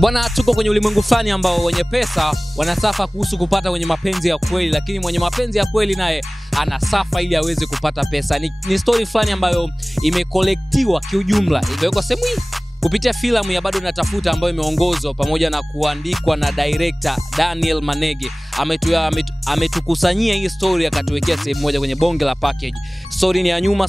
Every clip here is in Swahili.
E bwana, tuko kwenye ulimwengu fulani ambao wenye pesa wanasafa kuhusu kupata wenye mapenzi ya kweli, lakini mwenye mapenzi ya kweli naye anasafa ili aweze kupata pesa. Ni, ni story fulani ambayo imekolektiwa kiujumla, imewekwa sehemu hii kupitia filamu ya bado natafuta ambayo imeongozwa pamoja na kuandikwa na director Daniel Manege. Ametu, ametu, ametukusanyia hii story akatuwekea sehemu moja kwenye bonge la package. Story ni ya nyuma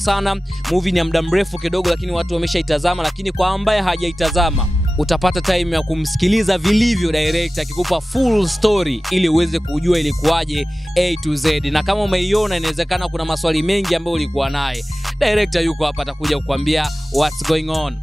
sana, movie ni ya muda mrefu kidogo, lakini watu wameshaitazama, lakini kwa ambaye hajaitazama utapata time ya kumsikiliza vilivyo director akikupa full story ili uweze kujua ilikuwaje A to Z, na kama umeiona inawezekana kuna maswali mengi ambayo ulikuwa naye. Director yuko hapa, atakuja kukwambia what's going on.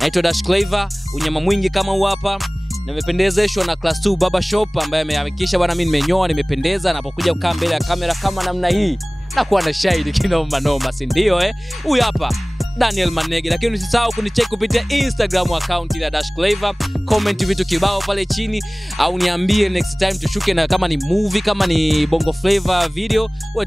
Naitwa Dash Clever, unyama mwingi kama huu hapa. Nimependezeshwa na Class 2 Barber Shop ambaye amehakikisha bwana, mimi nimenyoa, nimependeza. Napokuja kukaa mbele ya kamera kama namna hii nakuwa na shahidi kinoma noma, si ndio? Eh, huyu hapa Daniel Manege, lakini usisahau kunicheck kupitia Instagram account ya Dash Clever. Comment vitu kibao pale chini, au niambie next time tushuke na kama ni movie, kama ni bongo flavor video, wewe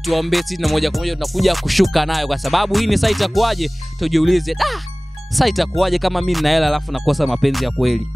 tuambie, sisi, na moja kwa moja tunakuja kushuka nayo, kwa sababu hii ni site itakuwaje, tujiulize. Da! Sasa itakuwaje kama mimi nina hela alafu nakosa mapenzi ya kweli?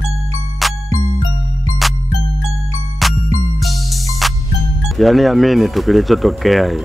Yaani amini tu kilichotokea hivi,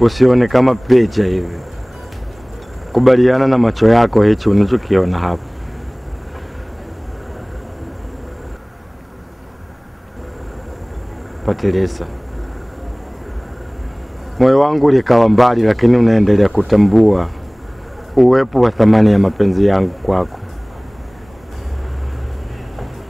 usione kama picha hivi, kubaliana na macho yako hichi unachokiona hapo Patilisa, moyo wangu ulikawa mbali, lakini unaendelea kutambua uwepo wa thamani ya mapenzi yangu kwako.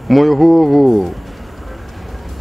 Moyo huu huu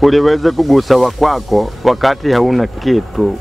uliweze kugusa wa kwako wakati hauna kitu,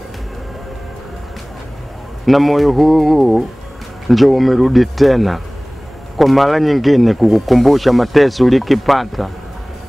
na moyo huu huu njo umerudi tena kwa mara nyingine kukukumbusha mateso ulikipata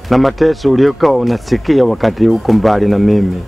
na mateso uliokawa unasikia wakati huko mbali na mimi.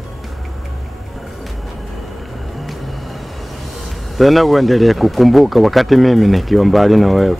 Tena uendelee kukumbuka wakati mimi nikiwa mbali na wewe.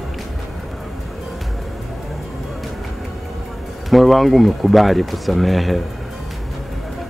Moyo wangu umekubali kusamehe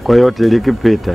kwa yote ilikipita.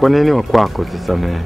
Kwa nini wa kwako zisamehe?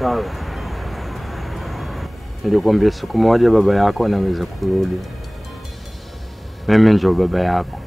Sawa, nilikwambia siku moja baba yako anaweza kurudi. Mimi ndio baba yako.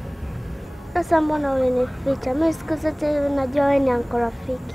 Sasa mbona ulinificha? Mimi siku zote hivi najua wewe ni anko rafiki.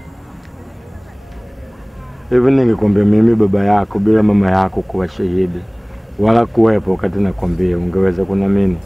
Hivi ningekwambia mimi baba yako bila mama yako kuwa shahidi wala kuwepo wakati nakwambia, ungeweza kunamini?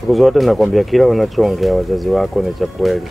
Siku zote nakwambia kila unachoongea wazazi wako ni cha kweli,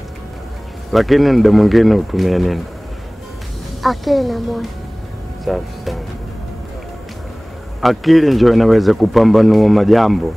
lakini muda mwingine utumie nini? Akili na moyo. Safi sana. Akili ndio inaweza kupambanua majambo,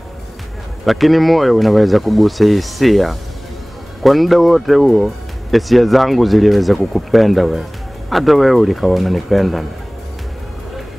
lakini moyo unaweza kugusa hisia. Kwa muda wote huo, hisia zangu ziliweza kukupenda wewe, hata wewe ulikawa unanipenda,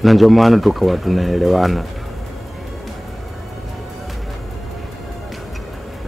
na ndio maana tukawa tunaelewana.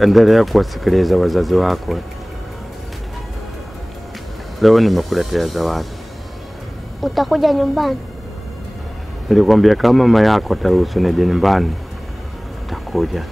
Endelea kuwasikiliza wazazi wako. Leo nimekuletea zawadi. Utakuja nyumbani? Nilikwambia kama mama yako ataruhusu nije nyumbani, takuja.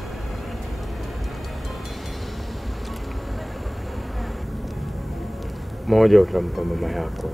Moja utampa mama yako.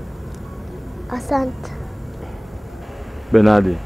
Asante. Benadi,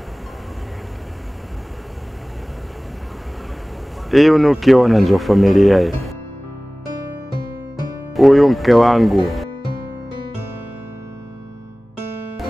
hii unukiona njo familia hii. Huyu mke wangu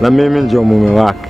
na mimi njo mume wake,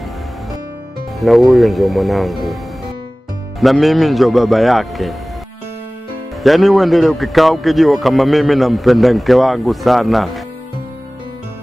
na huyu njo mwanangu, na mimi njo baba yake. Yaani uendelee ukikaa ukijua kama mimi nampenda mke wangu sana.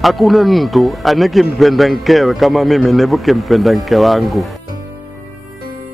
Hakuna mtu anikimpenda nkewe kama mimi nivukimpenda mke wangu.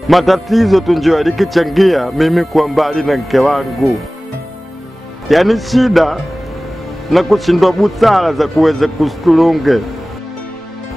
Matatizo tu ndio mimi kuwa mbali na mke wangu, yaani shida na kushindwa busara za kuweza kusturunge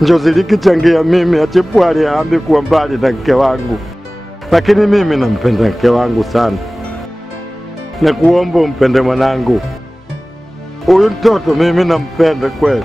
njo zilikichangia mimi achepwali aambi kuwa mbali na mke wangu, lakini mimi nampenda mke wangu sana, na kuomba umpende mwanangu. Huyu mtoto. Mimi nampenda kweli,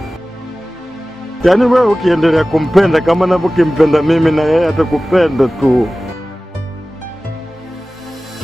Yaani wewe ukiendelea kumpenda kama navyokimpenda mimi, na yeye atakupenda tu.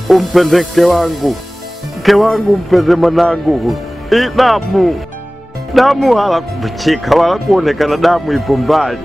Umpende mke wangu, mke wangu, umpende mwanangu. Hii damu damu, wala kufichika wala kuonekana, damu ipo mbali,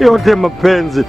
yote mapenzi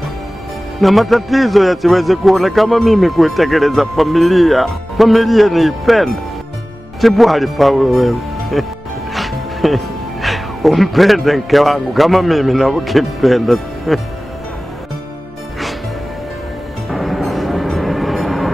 na matatizo yasiweze kuona kama mimi kuitekeleza familia. Familia niipenda. Chibwali Paulo, wewe umpende mke wangu kama mimi navyokimpenda.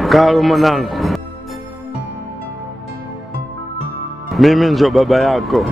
Kalo mwanangu, mimi njo baba yako,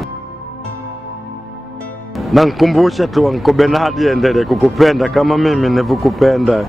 na nkumbusha tu Anko Benadi endelee kukupenda kama mimi nivukupenda.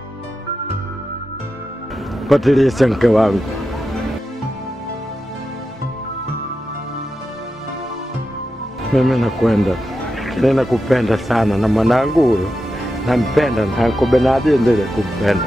Patilisa mke wangu. Mimi nakwenda, lakini nakupenda sana, na mwanangu huyo nampenda, na endelee kumpenda.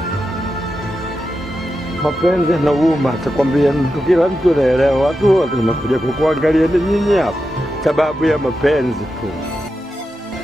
Mapenzi yanauma, takwambia mtu, kila mtu anaelewa. Watu wote wanakuja kukuangalia ni nyinyi hapa sababu ya mapenzi tu,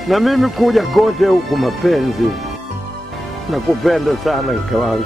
na mimi kuja kote huku mapenzi. Nakupenda sana mke wangu,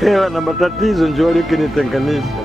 hela na matatizo njoo likinitenganisha.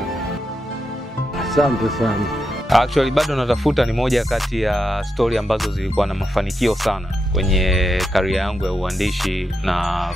Asante sana. Actually bado natafuta ni moja kati ya stori ambazo zilikuwa na mafanikio sana kwenye karia yangu ya uandishi na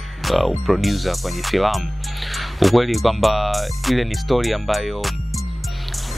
uh, uproducer kwenye filamu. Ukweli kwamba ile ni stori ambayo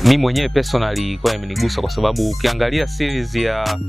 mi mwenyewe personally ilikuwa imenigusa kwa sababu ukiangalia series ya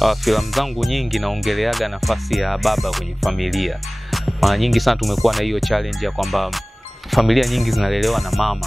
uh, filamu zangu nyingi naongeleaga nafasi ya baba kwenye familia. Mara nyingi sana tumekuwa na hiyo challenge ya kwamba familia nyingi zinalelewa na mama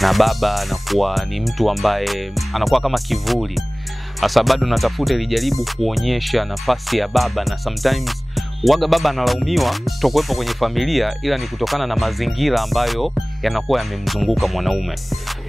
na baba anakuwa ni mtu ambaye anakuwa kama kivuli. hasa, bado natafuta ilijaribu kuonyesha nafasi ya baba, na sometimes waga baba analaumiwa tokuwepo kwenye familia, ila ni kutokana na mazingira ambayo yanakuwa yamemzunguka mwanaume.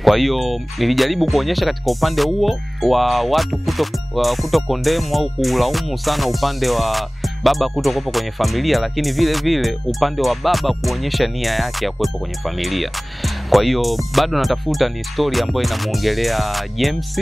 Kwa hiyo nilijaribu kuonyesha katika upande huo wa watu kuto, kuto kondemu au kulaumu sana upande wa baba kutokuwepo kwenye familia, lakini vile vile upande wa baba kuonyesha nia yake ya kuwepo kwenye familia. Kwa hiyo bado natafuta ni story ambayo inamwongelea James,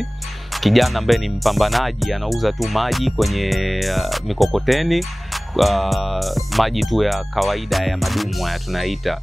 kijana ambaye ni mpambanaji, anauza tu maji kwenye uh, mikokoteni uh, maji tu ya kawaida ya madumu haya tunaita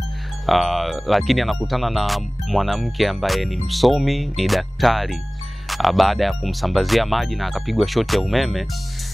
uh, lakini anakutana na mwanamke ambaye ni msomi, ni daktari uh, baada ya kumsambazia maji na akapigwa shoti ya umeme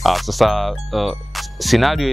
uh, sasa uh, scenario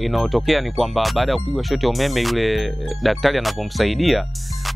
inayotokea ni kwamba baada ya kupigwa shoti ya umeme yule daktari anavyomsaidia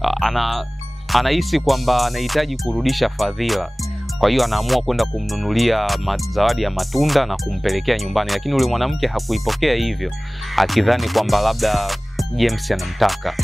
uh, ana anahisi kwamba anahitaji kurudisha fadhila kwa hiyo anaamua kwenda kumnunulia zawadi ya matunda na kumpelekea nyumbani, lakini yule mwanamke hakuipokea hivyo, akidhani kwamba labda James anamtaka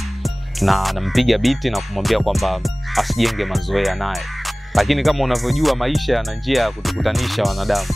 na anampiga biti na kumwambia kwamba asijenge mazoea naye. Lakini kama unavyojua maisha yana njia ya kutukutanisha wanadamu.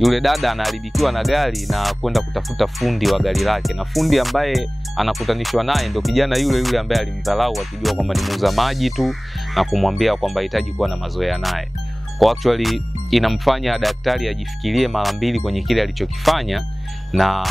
Yule dada anaharibikiwa na gari na kwenda kutafuta fundi wa gari lake, na fundi ambaye anakutanishwa naye ndo kijana yule yule ambaye alimdharau akijua kwamba ni muuza maji tu na kumwambia kwamba hahitaji kuwa na mazoea naye. Kwa actually inamfanya daktari ajifikirie mara mbili kwenye kile alichokifanya na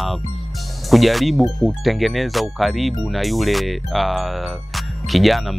kujaribu kutengeneza ukaribu na yule uh, kijana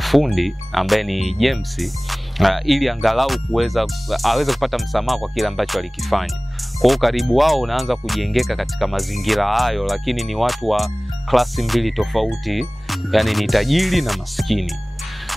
fundi ambaye ni James uh, ili angalau kuweza aweze kupata msamaha kwa kile ambacho alikifanya. Kwa hiyo ukaribu wao unaanza kujengeka katika mazingira hayo, lakini ni watu wa klasi mbili tofauti, yani ni tajiri na maskini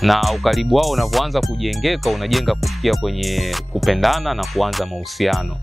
na ukaribu wao unavyoanza kujengeka unajenga kufikia kwenye kupendana na kuanza mahusiano,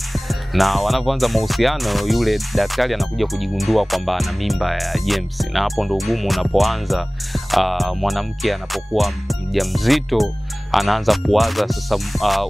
na wanavyoanza mahusiano, yule daktari anakuja kujigundua kwamba ana mimba ya James, na hapo ndo ugumu unapoanza. Uh, mwanamke anapokuwa mjamzito anaanza kuwaza sasa,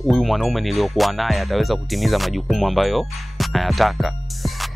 huyu uh, mwanaume niliyokuwa naye ataweza kutimiza majukumu ambayo anayataka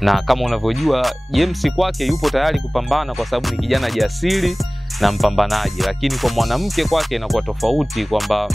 na kama unavyojua James kwake yupo tayari kupambana kwa sababu ni kijana jasiri na mpambanaji, lakini kwa mwanamke kwake inakuwa tofauti kwamba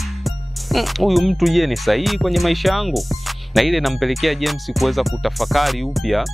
huyu mm, mtu je, ni sahihi kwenye maisha yangu? Na ile inampelekea James kuweza kutafakari upya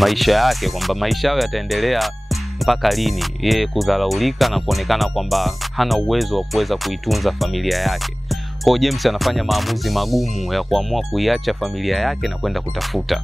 maisha yake kwamba maisha yao yataendelea mpaka lini, yeye kudharaulika na kuonekana kwamba hana uwezo wa kuweza kuitunza familia yake. Kwa James anafanya maamuzi magumu ya kuamua kuiacha familia yake na kwenda kutafuta,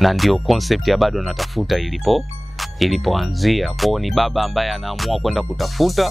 na ndio concept ya bado natafuta ilipo ilipoanzia. Kwao ni baba ambaye anaamua kwenda kutafuta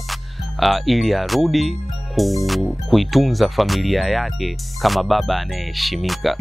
uh, ili arudi ku, kuitunza familia yake kama baba anayeheshimika.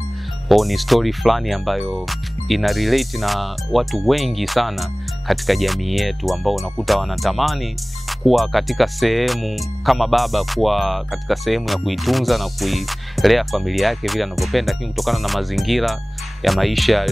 Kwao ni stori fulani ambayo ina relate na watu wengi sana katika jamii yetu ambao unakuta wanatamani kuwa katika sehemu kama baba, kuwa katika sehemu ya kuitunza na kuilea familia yake vile anavyopenda, lakini kutokana na mazingira ya maisha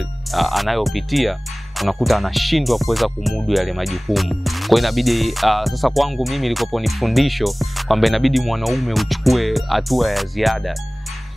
anayopitia unakuta anashindwa kuweza kumudu yale majukumu. Kwa inabidi uh, sasa kwangu mimi ilikopo ni fundisho kwamba inabidi mwanaume uchukue hatua ya ziada,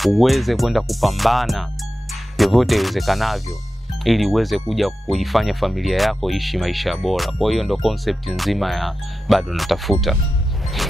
uweze kwenda kupambana vyovyote iwezekanavyo ili uweze kuja kuifanya familia yako ishi maisha bora. Kwa hiyo ndo concept nzima ya bado natafuta.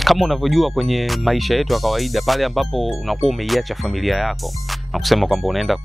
Kama unavyojua kwenye maisha yetu ya kawaida, pale ambapo unakuwa umeiacha familia yako na kusema kwamba unaenda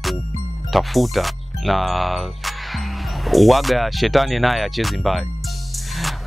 kutafuta, na uwaga shetani naye achezi mbali.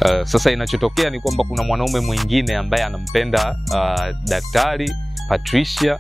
Uh, sasa inachotokea ni kwamba kuna mwanaume mwingine ambaye anampenda uh, daktari Patricia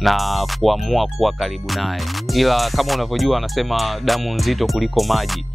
na kuamua kuwa karibu naye, ila kama unavyojua anasema damu nzito kuliko maji.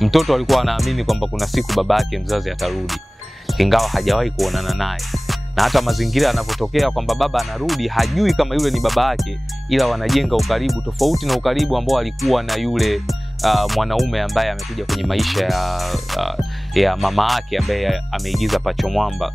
Mtoto alikuwa anaamini kwamba kuna siku baba yake mzazi atarudi, ingawa hajawahi kuonana naye, na hata mazingira yanavyotokea kwamba baba anarudi, hajui kama yule ni baba yake, ila wanajenga ukaribu tofauti na ukaribu ambao alikuwa na yule uh, mwanaume ambaye amekuja kwenye maisha ya, uh, ya mama yake ambaye ameigiza Pacho Mwamba.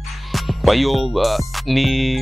Kwa hiyo uh, ni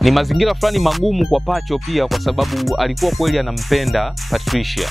ni mazingira fulani magumu kwa Pacho pia, kwa sababu alikuwa kweli anampenda Patricia,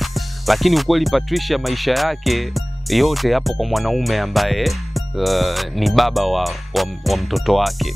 lakini ukweli Patricia maisha yake yote yapo kwa mwanaume ambaye uh, ni baba wa, wa, wa mtoto wake.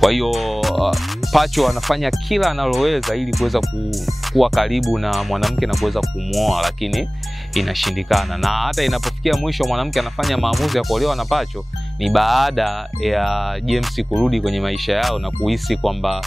Kwa hiyo uh, Pacho anafanya kila analoweza ili kuweza ku, kuwa karibu na mwanamke na kuweza kumwoa, lakini inashindikana. Na hata inapofikia mwisho mwanamke anafanya maamuzi ya kuolewa na Pacho ni baada ya James kurudi kwenye maisha yao na kuhisi kwamba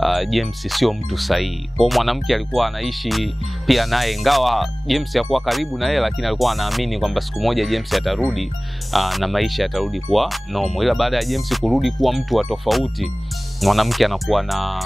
uh, James sio mtu sahihi. Kwa mwanamke alikuwa anaishi pia naye, ingawa James hakuwa karibu na yeye, lakini alikuwa anaamini kwamba siku moja James atarudi uh, na maisha yatarudi kuwa normal. Ila baada ya James kurudi kuwa mtu wa tofauti, mwanamke anakuwa na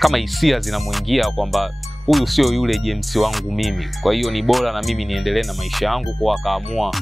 kama hisia zinamwingia kwamba huyu sio yule James wangu mimi, kwa hiyo ni bora na mimi niendelee na maisha yangu, kwa akaamua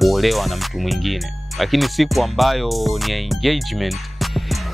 kuolewa na mtu mwingine. Lakini siku ambayo ni ya engagement,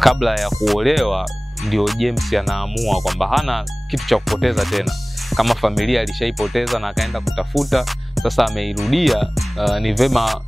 kabla ya kuolewa, ndio James anaamua kwamba hana kitu cha kupoteza tena, kama familia alishaipoteza na akaenda kutafuta, sasa ameirudia. Uh, ni vema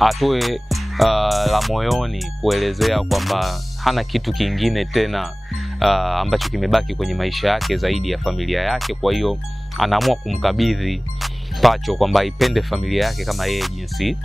atoe uh, la moyoni kuelezea kwamba hana kitu kingine tena uh, ambacho kimebaki kwenye maisha yake zaidi ya familia yake. Kwa hiyo anaamua kumkabidhi Pacho kwamba aipende familia yake kama yeye jinsi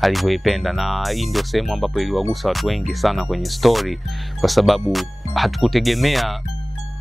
alivyoipenda, na hii ndio sehemu ambapo iliwagusa watu wengi sana kwenye story, kwa sababu hatukutegemea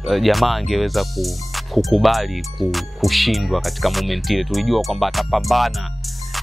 uh, jamaa angeweza ku, kukubali ku, kushindwa katika moment ile. Tulijua kwamba atapambana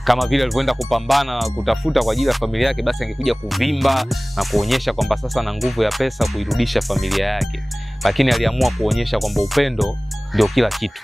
kama vile alivyoenda kupambana kutafuta kwa ajili ya familia yake, basi angekuja kuvimba na kuonyesha kwamba sasa na nguvu ya pesa kuirudisha familia yake, lakini aliamua kuonyesha kwamba upendo ndio kila kitu.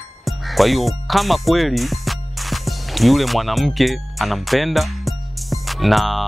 Kwa hiyo kama kweli yule mwanamke anampenda na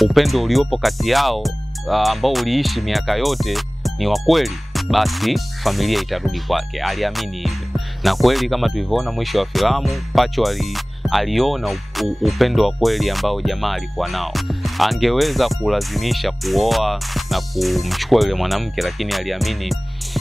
upendo uliopo kati yao uh, ambao uliishi miaka yote ni wa kweli, basi familia itarudi kwake. Aliamini hivyo, na kweli kama tulivyoona mwisho wa filamu, Pacho ali aliona upendo wa kweli ambao jamaa alikuwa nao. Angeweza kulazimisha kuoa na kumchukua yule mwanamke, lakini aliamini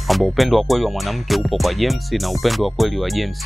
kwamba upendo wa kweli wa mwanamke upo kwa James na upendo wa kweli wa James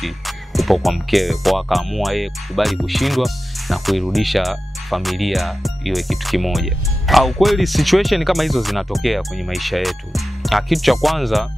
upo kwa mkewe. Kwa akaamua yeye kukubali kushindwa na kuirudisha familia iwe kitu kimoja. Au kweli situation kama hizo zinatokea kwenye maisha yetu. Na kitu cha kwanza,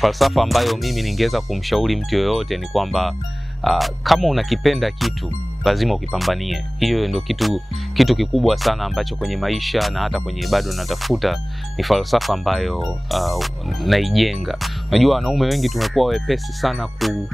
falsafa ambayo mimi ningeweza kumshauri mtu yoyote ni kwamba Uh, kama unakipenda kitu lazima ukipambanie. Hiyo ndio kitu kitu kikubwa sana ambacho kwenye maisha na hata kwenye bado natafuta ni falsafa ambayo uh, naijenga. Unajua, wanaume wengi tumekuwa wepesi sana ku,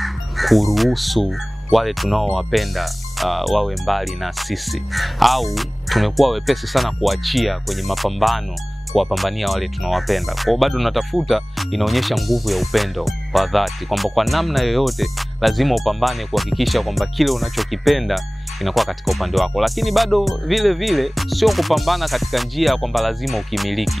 kuruhusu wale tunaowapenda uh, wawe mbali na sisi, au tumekuwa wepesi sana kuachia kwenye mapambano kuwapambania wale tunawapenda. Kwa bado natafuta inaonyesha nguvu ya upendo wa dhati, kwamba kwa namna yoyote lazima upambane kuhakikisha kwamba kile unachokipenda inakuwa katika upande wako, lakini bado vile vile sio kupambana katika njia ya kwamba lazima ukimiliki,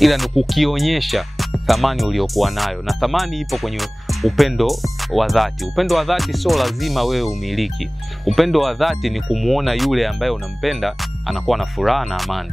ila ni kukionyesha thamani uliokuwa nayo, na thamani ipo kwenye upendo wa dhati. Upendo wa dhati sio lazima wewe umiliki. Upendo wa dhati ni kumwona yule ambaye unampenda anakuwa na furaha na amani.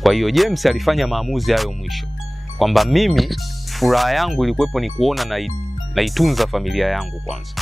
Kwa hiyo James alifanya maamuzi hayo mwisho kwamba mimi furaha yangu ilikuwepo ni kuona na naitunza familia yangu kwanza.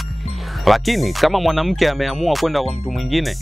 Lakini kama mwanamke ameamua kwenda kwa mtu mwingine,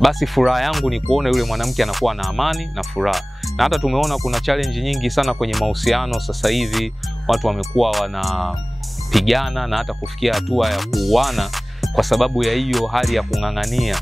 basi furaha yangu ni kuona yule mwanamke anakuwa na amani na furaha. Na hata tumeona kuna challenge nyingi sana kwenye mahusiano sasa hivi, watu wamekuwa wanapigana na hata kufikia hatua ya kuuana kwa sababu ya hiyo hali ya kung'ang'ania.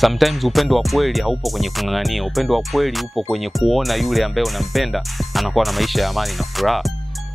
Sometimes upendo wa kweli haupo kwenye kung'ang'ania. Upendo wa kweli upo kwenye kuona yule ambaye unampenda anakuwa na maisha ya amani na furaha.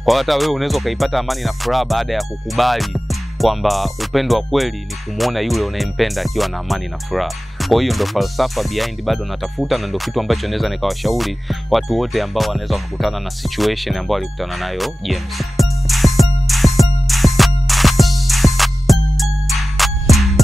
Kwa hata wewe unaweza ukaipata amani na furaha baada ya kukubali kwamba upendo wa kweli ni kumwona yule unayempenda akiwa na amani na furaha. Kwa hiyo ndo falsafa behind bado natafuta, na ndo kitu ambacho naweza nikawashauri watu wote ambao wanaweza wakakutana na situation ambayo walikutana nayo James.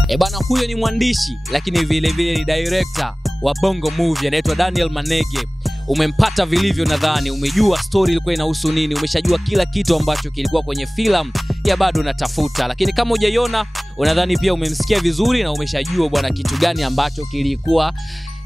E bana, huyo ni mwandishi lakini vile vile ni director wa Bongo Movie anaitwa Daniel Manege. Umempata vilivyo, nadhani umejua story ilikuwa inahusu nini, umeshajua kila kitu ambacho kilikuwa kwenye filamu ya bado unatafuta, Lakini kama hujaiona, unadhani pia umemsikia vizuri na umeshajua bwana kitu gani ambacho kilikuwa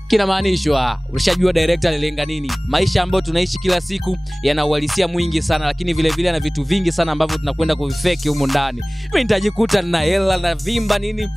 kinamaanishwa. Ushajua director alilenga nini. Maisha ambayo tunaishi kila siku yana uhalisia mwingi sana, lakini vile vile na vitu vingi sana ambavyo tunakwenda kuvifeki humu ndani. Mimi nitajikuta na hela na vimba nini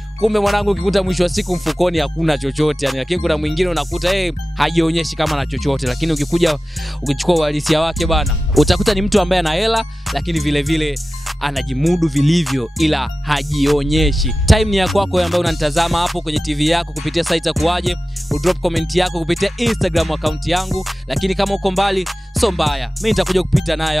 kumbe mwanangu, ukikuta mwisho wa siku mfukoni hakuna chochote yani, lakini kuna mwingine unakuta yeye hajionyeshi kama na chochote, lakini ukikuja ukichukua uhalisia wake bana, utakuta ni mtu ambaye ana hela, lakini vile vile anajimudu vilivyo, ila hajionyeshi. Time ni ya kwako ambayo unanitazama hapo kwenye TV yako kupitia site Kuwaje, udrop comment yako kupitia Instagram account yangu, lakini kama uko mbali so mbaya, mimi nitakuja kupita nayo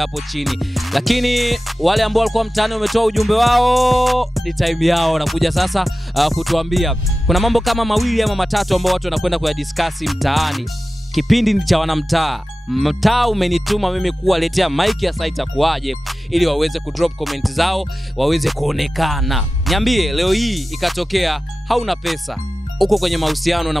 hapo chini. Lakini wale ambao walikuwa mtaani wametoa ujumbe wao, ni time yao nakuja sasa uh, kutuambia kuna mambo kama mawili ama matatu ambao watu wanakwenda kuyadiskasi mtaani. Kipindi ni cha wanamtaa. Mtaa umenituma mimi kuwaletea mike ya site Kuwaje ili waweze kudrop comment zao waweze kuonekana. Nyambie leo hii ikatokea hauna pesa, uko kwenye mahusiano na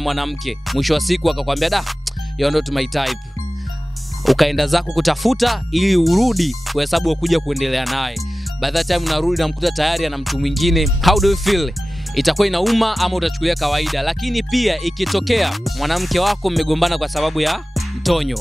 mwanamke, mwisho wa siku akakwambia da, you not my type, ukaenda zako kutafuta ili urudi kuhesabu wakuja kuendelea naye. By that time unarudi namkuta tayari ana mtu mwingine. How do you feel? Itakuwa inauma ama utachukulia kawaida? Lakini pia ikitokea mwanamke wako mmegombana kwa sababu ya mtonyo,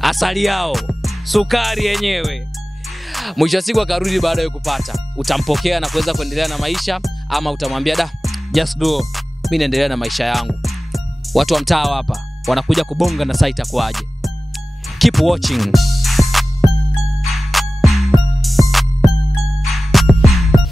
asali yao, sukari yenyewe mwisho wa siku akarudi baada ya kupata, utampokea na kuweza kuendelea na maisha ama utamwambia da, just go, mimi naendelea na maisha yangu. Watu wa mtaa hapa wanakuja kubonga na site Kuwaje. Keep watching.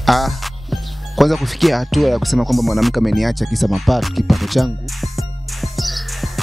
Ah, kwanza kufikia hatua ya kusema kwamba mwanamke ameniacha kisa mapato, kipato changu,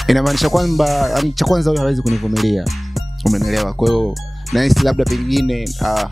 inamaanisha kwamba cha kwanza huyo hawezi kunivumilia, umenielewa? Kwa hiyo nahisi labda pengine uh,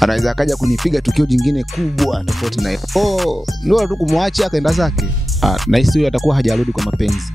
anaweza akaja kunipiga tukio jingine kubwa tofauti na. Oh, ndio tu kumwacha akaenda zake. Ah, nahisi huyo atakuwa hajarudi kwa mapenzi,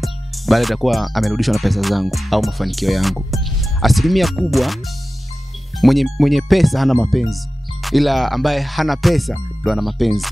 bali atakuwa amerudishwa na pesa zangu au mafanikio yangu. Asilimia kubwa mwenye, mwenye pesa hana mapenzi ila ambaye hana pesa ndo ana mapenzi.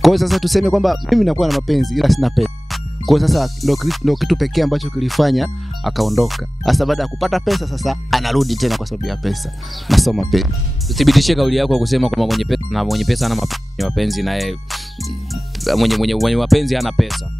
Kwa hiyo sasa tuseme kwamba mimi nakuwa na mapenzi ila sina pesa. Kwa hiyo sasa ndo, ndo kitu pekee ambacho kilifanya akaondoka. Sasa baada ya kupata pesa sasa anarudi tena kwa sababu ya pesa. Nasoma pesa. thibitishie kauli yako ya kusema kwamba mwenye pesa na mwenye pesa ana mapenzi na yeye mwenye, mwenye, mwenye mapenzi hana pesa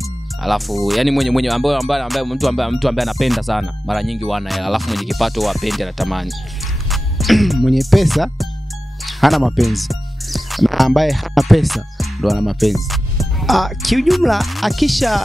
alafu yani mwenye mwenye ambaye ambaye ambaye mtu ambaye mtu ambaye anapenda sana mara nyingi wana hela alafu mwenye kipato wapendi anatamani mwenye pesa hana mapenzi na ambaye hana pesa ndo ana mapenzi. Uh, kiujumla akisha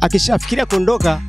akishafikiria kuondoka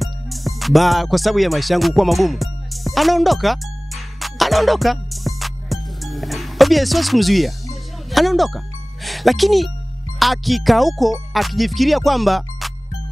ba kwa sababu ya maisha yangu kuwa magumu, anaondoka anaondoka, obvious, kumzuia, anaondoka. Lakini akikaa huko akijifikiria kwamba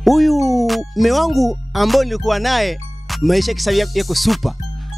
huyu mme wangu ambao nilikuwa naye maisha kisa yako super,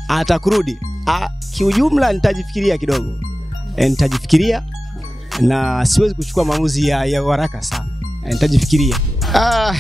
atakurudi, uh, kiujumla nitajifikiria kidogo. E, nitajifikiria na siwezi kuchukua maamuzi ya, ya haraka sana nitajifikiria. Ah,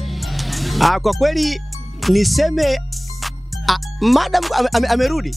ah, kwa kweli niseme ah, madam am, am, amerudi.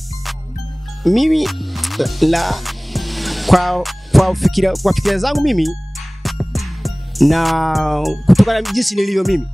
Mimi la, kwa, kwa, fikira, kwa fikira zangu mimi na kutokana na jinsi nilivyo mimi.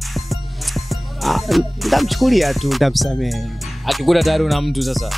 Ah, nitamchukulia tu, nitamsamehe. Akikuta tayari una mtu sasa.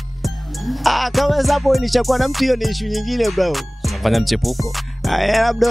Ah, kama hapo nishakuwa na mtu, hiyo ni issue nyingine bro. unafanya mchepuko. Ah, labda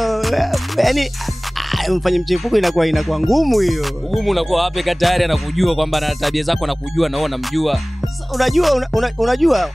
yani mfanye mchepuko inakuwa inakuwa ngumu hiyo. ugumu unakuwa wapi kati tayari anakujua kwamba na tabia zako anakujua na wewe unamjua Sasa unajua una, una, unajua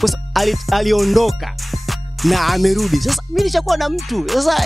kwa ali, aliondoka na amerudi. Sasa mimi nishakuwa na mtu sasa,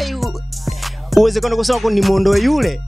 uwezekano kusema kwa nimuondoe yule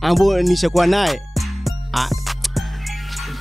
ambao nishakuwa naye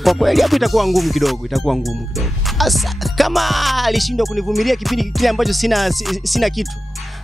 kwa kweli hapo itakuwa ngumu kidogo, itakuwa ngumu kidogo. Asa, kama alishindwa kunivumilia kipindi kile ambacho sina, sina kitu,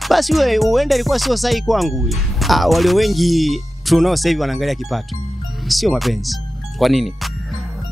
basi wewe uenda ilikuwa sio sahihi kwangu. Ah, walio wengi tunao sasa hivi wanaangalia kipato, sio mapenzi. Kwa nini?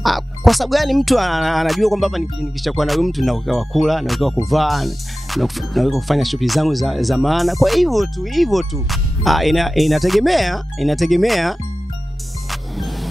Ah, kwa sababu gani mtu anajua kwamba hapa niki- nikishakuwa na huyu mtu nawekewa kula, nawekewa kuvaa, na- nawekewa kufanya shughuli zangu za, za maana. Kwa hivyo tu hivyo tu ah, ina, inategemea inategemea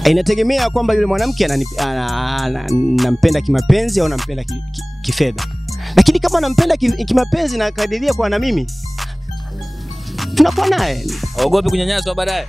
inategemea kwamba yule mwanamke nampenda kimapenzi au nampenda ki, ki, kifedha. Lakini kama nampenda ki, na kadiria kwa na mimi tunakuwa naye Ogopi kunyanyaswa baadaye?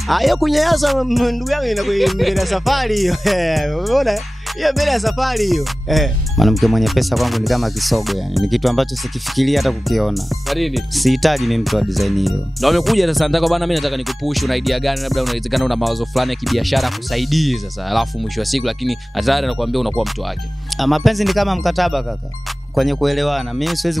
Ah, hiyo kunyanyaswa ndugu yangu mbele ya safari hiyo. Unaona? Umeona? Hiyo mbele ya safari hiyo. Eh. Mwanamke mwenye pesa kwangu ni kama kisogo yani, ni kitu ambacho sikifikiria hata kukiona. Kwa nini? Sihitaji mimi mtu wa design hiyo. Na umekuja sasa, nataka bwana, mimi nataka nikupush, una idea gani? Labda unawezekana una mawazo fulani ya kibiashara kusaidie sasa, alafu mwisho wa siku, lakini hatari anakuambia unakuwa mtu wake. Ah, mapenzi ni kama mkataba kaka, kwenye kuelewana. Mimi siwezi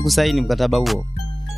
kusaini mkataba huo.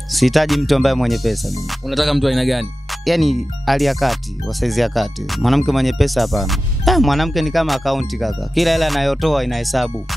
Sihitaji mtu ambaye mwenye pesa mimi. Unataka mtu aina gani? Yaani hali ya kati, wa saizi ya kati. Mwanamke mwenye pesa hapana. Ah, mwanamke ni kama akaunti kaka, kila hela anayotoa inahesabu,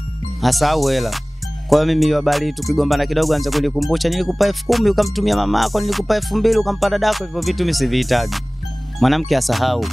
asahau hela. Kwa hiyo mimi habari tukigombana kidogo anza kunikumbusha nilikupa elfu kumi ukamtumia mama yako, nilikupa elfu mbili ukampa dadako, hivyo vitu mimi sivihitaji. Mwanamke asahau.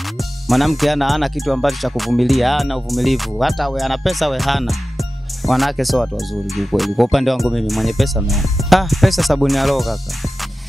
Mwanamke ana ana kitu ambacho cha kuvumilia, hana uvumilivu. Hata awe ana pesa awe hana. Wanawake sio watu wazuri kiukweli. Kwa upande wangu mimi mwenye pesa no. Ah, pesa sabuni ya roho kaka.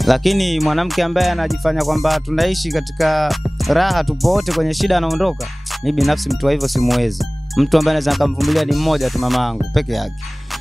Lakini mwanamke ambaye anajifanya kwamba tunaishi katika raha, tupo wote kwenye shida, anaondoka, mi binafsi mtu wa hivyo simuwezi. Mtu ambaye anaweza nikamvumilia ni mmoja tu, mama yangu peke yake.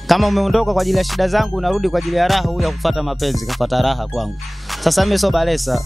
Kama umeondoka kwa ajili ya shida zangu, unarudi kwa ajili ya raha, huyo akufuata mapenzi, kafuata raha kwangu. Sasa mimi sio balesa,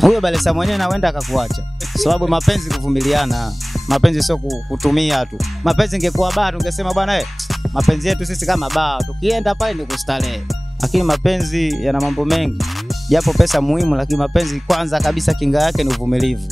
huyo balesa mwenyewe nawenda akakuacha, sababu mapenzi kuvumiliana, mapenzi sio kutumia tu. Mapenzi ingekuwa baa, tungesema bwana eh, mapenzi yetu sisi kama baa, tukienda pale ni kustarehe, lakini mapenzi yana mambo mengi, japo pesa muhimu, lakini mapenzi kwanza kabisa kinga yake ni uvumilivu.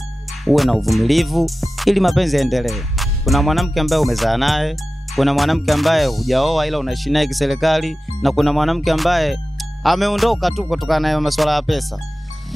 Uwe na uvumilivu ili mapenzi yaendelee. Kuna mwanamke ambaye umezaa naye, kuna mwanamke ambaye hujaoa ila unaishi naye kiserikali, na kuna mwanamke ambaye ameondoka tu kutokana na masuala ya pesa.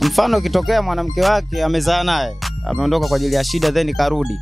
Mfano, ikitokea mwanamke wake amezaa naye, ameondoka kwa ajili ya shida, then karudi,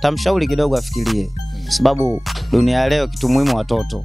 tamshauri kidogo afikirie, sababu dunia ya leo kitu muhimu watoto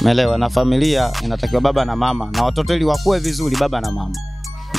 Umeelewa? Na familia inatakiwa baba na mama na watoto ili wakue vizuri, baba na mama.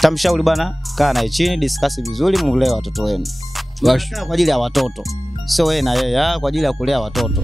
Tamshauri bwana, kaa naye chini, discuss vizuri, mlee watoto wenu. Kwa ajili ya watoto, sio wewe na yeye, kwa ajili ya kulea watoto.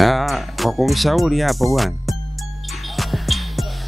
Ah, kwa kumshauri hapo bwana,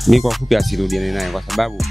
mi kwa fupi asirudiane naye, kwa sababu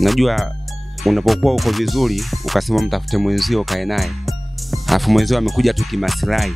najua unapokuwa uko vizuri ukasema mtafute mwenzio ukae naye, alafu mwenzio amekuja tu kimaslahi,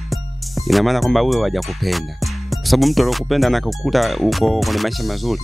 ina maana kwamba wewe hajakupenda, kwa sababu mtu aliyokupenda na kukuta uko kwenye maisha mazuri,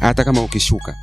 hata kama ukishuka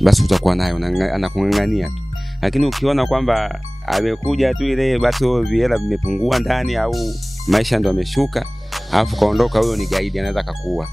basi utakuwa naye, unanga- anakung'ang'ania tu, lakini ukiona kwamba amekuja tu ile basi vihela vimepungua ndani au maisha ndo ameshuka alafu kaondoka, huyo ni gaidi, anaweza kakuua.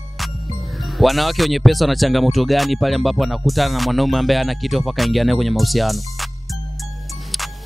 Wanawake wenye pesa wana changamoto gani pale ambapo wanakutana na mwanaume ambaye hana kitu afu akaingia naye kwenye mahusiano?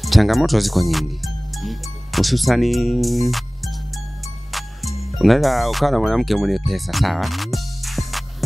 Changamoto ziko nyingi, hususani unaweza ukawa na mwanamke mwenye pesa, sawa,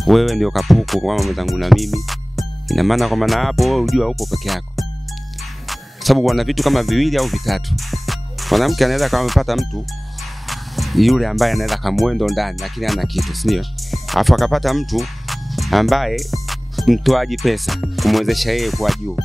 wewe ndio kapuku kama mwenzangu na mimi, ina maana kwamba na hapo wewe ujua upo peke yako, sababu wana vitu kama viwili au vitatu. Mwanamke anaweza kama amepata mtu yule ambaye anaweza kamwendo ndani, lakini ana kitu, si ndio? Alafu akapata mtu ambaye mtoaji pesa kumwezesha yeye kuwa juu,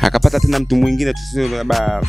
akapata tena mtu mwingine tusio labda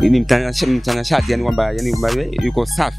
ni mtanasha- mtanashati, yani kwamba yani kwamba yuko safi.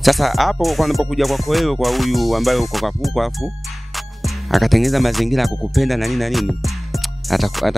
Sasa hapo wanapokuja kwako wewe kwa huyu ambaye uko kapuko, afu akatengeneza mazingira ya kukupenda na nini na nini,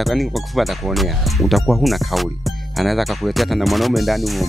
yani kwa kifupi atakuonea, utakuwa huna kauli, anaweza akakuletea hata na mwanaume ndani humo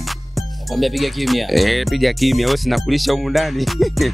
Kwambia piga kimya. Eh, piga kimya wewe, sinakulisha humu ndani.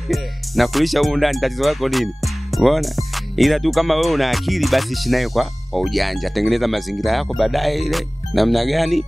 Nakulisha humu ndani, tatizo lako nini? Umeona? Ila tu kama wewe una akili basi ishi kwa, kwa ujanja, tengeneza mazingira yako baadaye ile namna gani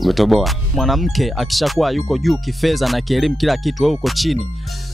umetoboa. mwanamke akishakuwa yuko juu kifedha na kielimu kila kitu, wewe uko chini.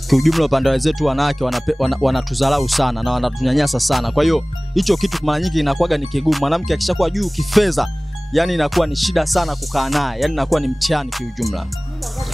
Kiujumla, upande wenzetu wanawake wanape- wana- wanatudharau sana na wanatunyanyasa sana. Kwa hiyo hicho kitu mara nyingi inakuwaga ni kigumu. Mwanamke akishakuwa juu kifedha, yani inakuwa ni shida sana kukaa naye, yani inakuwa ni mtihani kiujumla.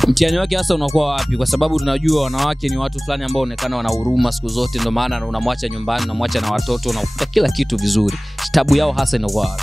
Mtihani wake hasa unakuwa wapi? Kwa sababu tunajua wanawake ni watu fulani ambao onekana wana huruma siku zote, ndio maana unamwacha nyumbani, unamwacha na watoto, unakuta kila kitu vizuri. Tabu yao hasa inakuwa wapi?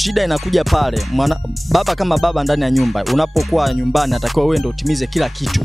Shida inakuja pale mwana, baba kama baba ndani ya nyumba unapokuwa nyumbani atakiwa wewe ndio utimize kila kitu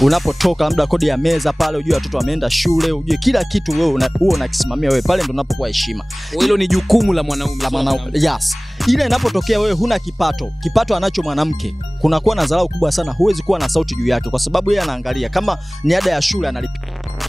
unapotoka labda kodi ya meza pale ujue watoto wameenda shule ujue kila kitu wewe una, huo unakisimamia wewe pale ndo unapokuwa heshima Hilo ni jukumu la mwanaume. la mwanaume, yes. Ile inapotokea wewe huna kipato, kipato anacho mwanamke, kunakuwa na dharau kubwa sana. Huwezi kuwa na sauti juu yake, kwa sababu yeye anaangalia kama ni ada ya shule analipa,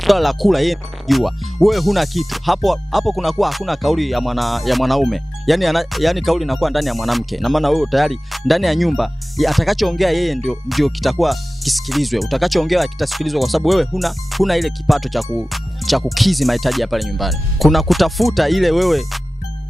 swala la kula yeye jua, wewe huna kitu hapo hapo, kunakuwa hakuna kauli ya mwana, ya mwanaume yani, ana, yani kauli inakuwa ndani ya mwanamke, na maana wewe tayari ndani ya nyumba atakachoongea yeye ndio, ndio kitakuwa kisikilizwe, utakachoongea kitasikilizwa, kwa sababu wewe huna, huna ile kipato cha ku, cha kukizi mahitaji ya pale nyumbani. Kuna kutafuta ile wewe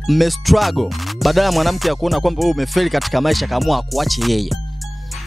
mme struggle badala ya mwanamke ya kuona kwamba wewe umefeli katika maisha kaamua akuache yeye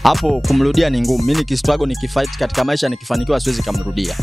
hapo kumrudia ni ngumu. Mimi nikistruggle nikifight katika maisha nikifanikiwa siwezi kamrudia.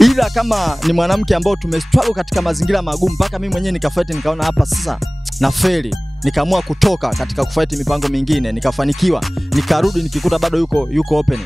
Ila kama ni mwanamke ambao tumestruggle katika mazingira magumu mpaka mimi mwenyewe nikafight nikaona hapa sasa na feli nikaamua kutoka katika kufaiti mipango mingine nikafanikiwa nikarudi nikikuta bado yuko yuko open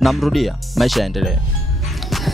namrudia maisha yaendelee.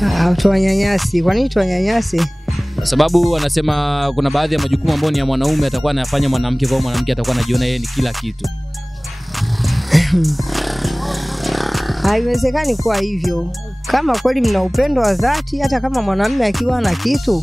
Ah, tuwanyanyasi. Kwa nini tuwanyanyasi? Kwa sababu wanasema kuna baadhi ya majukumu ambayo ni ya mwanaume atakuwa anayafanya mwanamke, kwa mwanamke atakuwa anajiona yeye ni kila kitu. Haiwezekani kuwa hivyo. Kama kweli mna upendo wa dhati, hata kama mwanamume akiwa na kitu,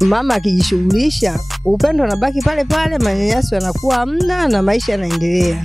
mama akijishughulisha, upendo unabaki pale pale, manyanyaso yanakuwa hamna na maisha yanaendelea.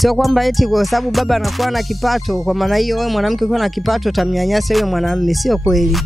Sio kwamba eti kwa sababu baba anakuwa na kipato, kwa maana hiyo wewe mwanamke ukiwa na kipato utamnyanyasa yule mwanamume. Sio kweli,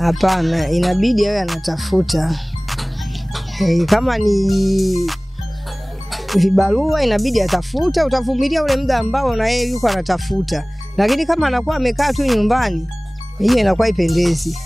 hapana. Inabidi awe anatafuta hey, kama ni vibarua inabidi atafute, utavumilia ule muda ambao na yeye yuko anatafuta, lakini kama anakuwa amekaa tu nyumbani, hiyo inakuwa ipendezi.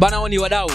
Bana, ni wadau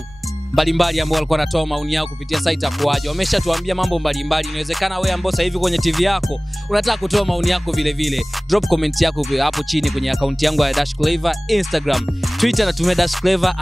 mbalimbali ambao walikuwa wanatoa maoni yao kupitia site ya. Wameshatuambia mambo mbalimbali. Inawezekana wewe ambao sasa hivi kwenye TV yako unataka kutoa maoni yako vile vile, drop comment yako hapo chini kwenye akaunti yangu ya Dash Clever Instagram, Twitter natumia Dash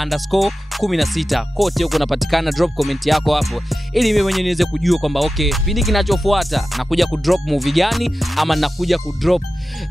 underscore 16 kote huko unapatikana. Drop comment yako hapo, ili mimi mwenyewe niweze kujua kwamba okay, kipindi kinachofuata nakuja kudrop movie gani ama nakuja kudrop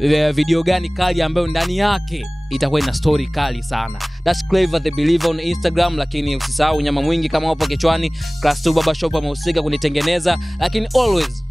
eh, video gani kali ambayo ndani yake itakuwa ina story kali sana. That's Clever the Believer on Instagram, lakini usisahau nyama mwingi kama wapo kichwani. Class 2 Baba Shop amehusika kunitengeneza, lakini always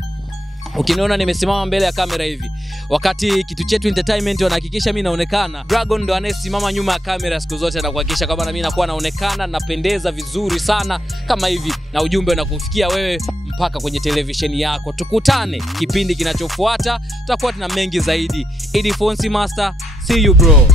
ukiniona nimesimama mbele ya kamera hivi. Wakati kitu chetu entertainment wanahakikisha mi naonekana. Dragon ndo anayesimama nyuma ya kamera siku zote na kuhakikisha kwamba mimi nakuwa naonekana napendeza vizuri sana kama hivi. Na ujumbe unakufikia wewe mpaka kwenye televisheni yako. Tukutane kipindi kinachofuata. Tutakuwa tuna mengi zaidi. Idi master see you bro